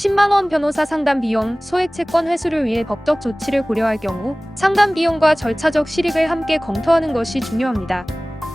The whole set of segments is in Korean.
10만원 변호사 상담 비용, 소액 채권 회수를 위해 법적 조치를 고려할 경우 상담 비용과 절차적 실익을 함께 검토하는 것이 중요합니다.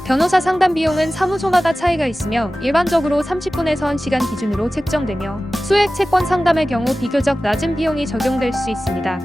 변호사 상담 비용은 사무소마다 차이가 있으며 일반적으로 30분에서 1시간 기준으로 책정되며 소액 채권 상담의 경우 비교적 낮은 비용이 적용될 수 있습니다.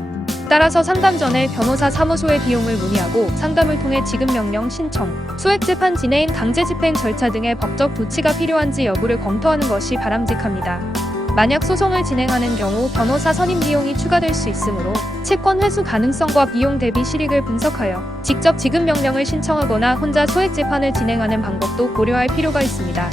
따라서 상담 전에 변호사 사무소의 비용을 문의하고 상담을 통해 지급 명령 신청, 소액 재판 진행, 강제 집행 절차 등의 법적 조치가 필요한지 여부를 검토하는 것이 바람직합니다. 만약 소송을 진행하는 경우 변호사 선임 비용이 추가될 수 있으므로 채권 회수 가능성과 비용 대비 실익을 분석하여 직접 지급 명령을 신청하거나 혼자 소액 재판을 진행하는 방법도 고려할 필요가 있습니다.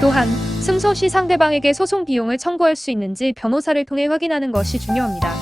또한 승소 시 상대방에게 소송 비용을 청구할 수 있는지 변호사를 통해 확인하는 것이 중요합니다.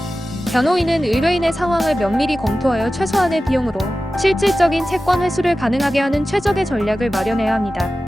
변호인은 의뢰인의 상황을 면밀히 검토하여 최소한의 비용으로 실질적인 채권 회수를 가능하게 하는 최적의 전략을 마련해야 합니다.